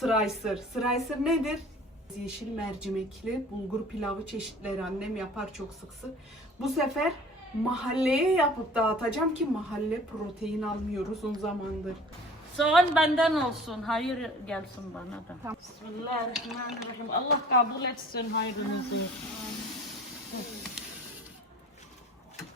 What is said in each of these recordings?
Sırayısır. Sırayısır nedir? Yeşil mercimekli bulgur pilavı çeşitleri annem yapar çok sık sık. Bu sefer mahalleye yapıp dağıtacağım ki mahalle protein almıyor uzun zamandır. Soğan benden olsun. Hayır gelsin bana da. Tamam. Bismillahirrahmanirrahim. Allah kabul etsin hayrınızı.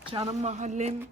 Canım mahallem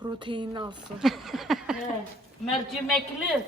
protein alsın. He, mercimekli.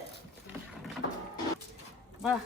Bak.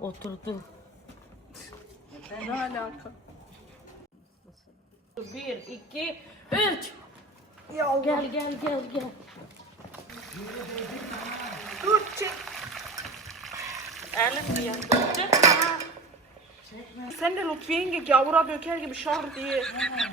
Oturdu. ne alaka? Bir, iki, üç. Ya. Gel gel gel gel. Dur çek. Elim yandı. Sen de Lütfiye yenge gavura döker gibi şar diye.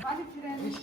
Hadi fren.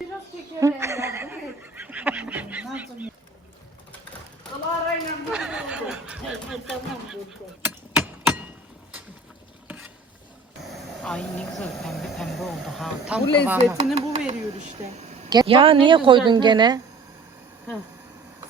Biraz tekerleğe yardım et. Clara'yla böyle oldu. tamam dur. Ay ne güzel pembe pembe oldu ha. Tam Bu kıvamı. lezzetini bu veriyor işte. Ya Bak ne niye güzel, koydun ha. gene?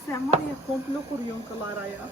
Sen var ya komplo kuruyorsun Clara'ya.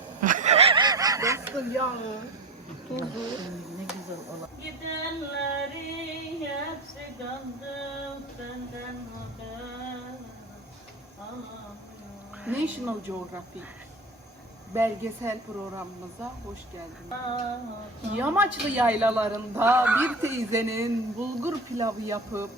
Bastır yağı, tuzu. Ne güzel olan. Gidenleri hepsi kandım senden haber. National Geographic belgesel programımıza hoş geldiniz. Yamaçlı yaylalarında bir teyzenin bulgur pilavı yapıp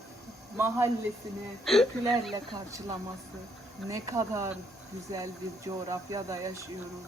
mahallesini türkülerle karşılaması ne kadar güzel bir coğrafyada yaşıyoruz.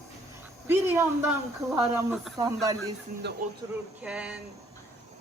Bir yandan Clara'mız sandalyesinde otururken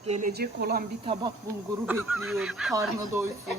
gelecek olan bir tabak bulguru bekliyor karnı doysun.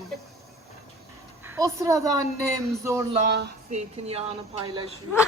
O sırada annem zorla zeytinyağını paylaşıyor.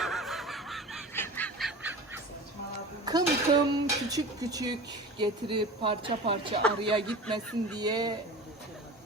Kım kım küçük küçük getirip parça parça araya gitmesin diye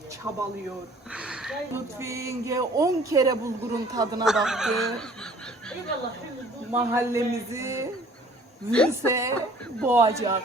çabalıyor. Lütfi yenge 10 kere bulgurun tadına baktı. Mahallemizi virüse boğacak.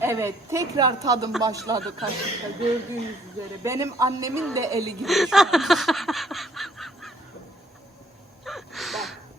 Evet, tekrar tadım başladı kaşıkta gördüğünüz üzere. Benim annemin de eli gibi.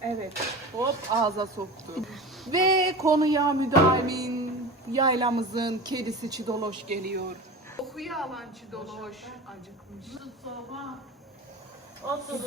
Evet. Hop ağza soktu. Ve konuya müdahimin yaylamızın kedisi Çidoloş geliyor. Okuyu alan Çidoloş acıkmış.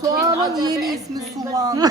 Soğanın yeni ismi soğan.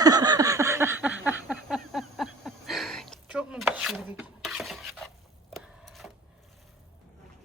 Çok mu pişirdik?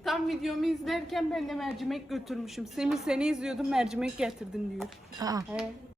Tam videomu izlerken ben de mercimek götürmüşüm. Semih seni izliyordum mercimek getirdin diyor. Aa, He.